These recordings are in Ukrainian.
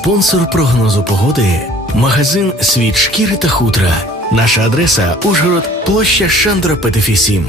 Спонсор прогнозу погоди магазин Світ шкіри та хутра. Наша адреса Ужгород, площа Шандра Петефі 7.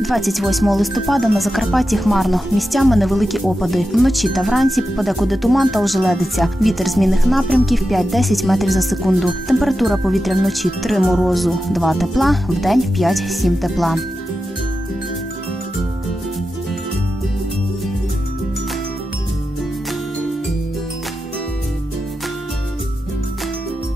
28 листопада на Закарпатті хмарно. Місцями невеликі опади. Вночі та вранці подекуди туман та ожеледиця. Вітер змінних напрямків 5-10 метрів за секунду. Температура повітря вночі 3 морозу, 2 тепла, вдень 5-7 тепла.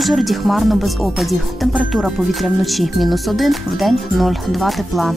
Ужгороді хмарно без опадів. Температура повітря вночі мінус 1, вдень 0, 2 тепла.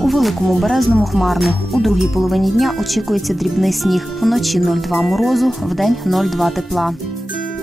У великому березному хмарно. У другій половині дня очікується дрібний сніг. Вночі 0,2 морозу, вдень 0,2 тепла.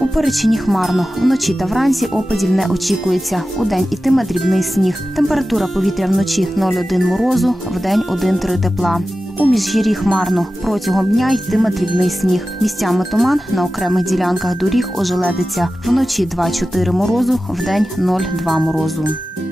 У Перечині хмарно. Вночі та вранці опадів не очікується. Удень ітиме дрібний сніг. Температура повітря вночі 0,1 морозу, вдень 1,3 тепла. У міжгір'ї хмарно. Протягом дня йтиме дрібний сніг. Місцями туман на окремих ділянках доріг ожеледиться. Вночі 2,4 морозу, вдень 0,2 морозу.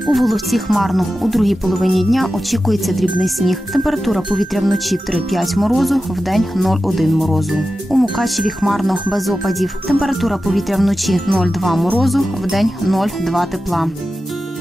У Воловці хмарно. У другій половині дня очікується дрібний сніг. Температура повітря вночі 3-5 морозу, вдень 0,1 морозу. У Мукачеві хмарно без опадів. Температура повітря вночі 0,2 морозу, вдень 0,2 тепла.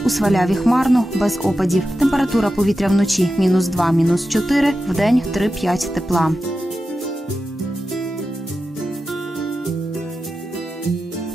У Сваляві хмарно без опадів. Температура повітря вночі мінус 2, мінус 4, вдень 3-5 тепла.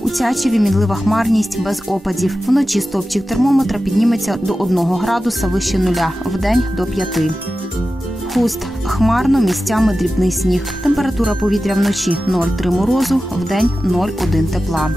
У Тячеві мінлива хмарність без опадів. Вночі стопчик термометра підніметься до 1 градуса вище нуля, вдень до 5. Хуст хмарно, місцями дрібний сніг. Температура повітря вночі 0,3 морозу, вдень 0,1 тепла.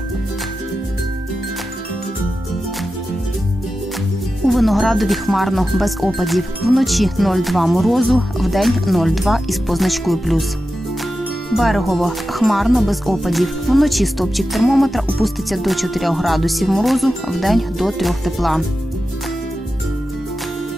Виноградові хмарно, без опадів. Вночі 0,2 морозу, вдень 0,2 із позначкою плюс. Берегово хмарно без опадів. Вночі стопчик термометра опуститься до 4 градусів морозу, вдень до 3 тепла.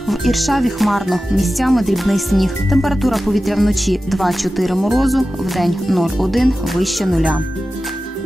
В Іршаві хмарно, місцями дрібний сніг. Температура повітря вночі 2-4 морозу, вдень 0,1 вище нуля.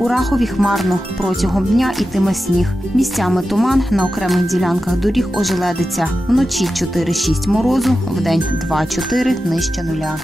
У Рахові хмарно протягом дня ітиме сніг. Місцями туман на окремих ділянках доріг ожеледиться. Вночі 4-6 морозу, вдень 2-4 нижче нуля.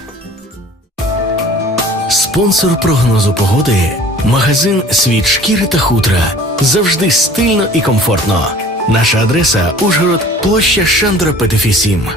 Спонсор прогнозу погоди магазин Світ шкіри та хутра. Завжди стильно і комфортно. Наша адреса Ужгород, площа Шандра Петефі 7.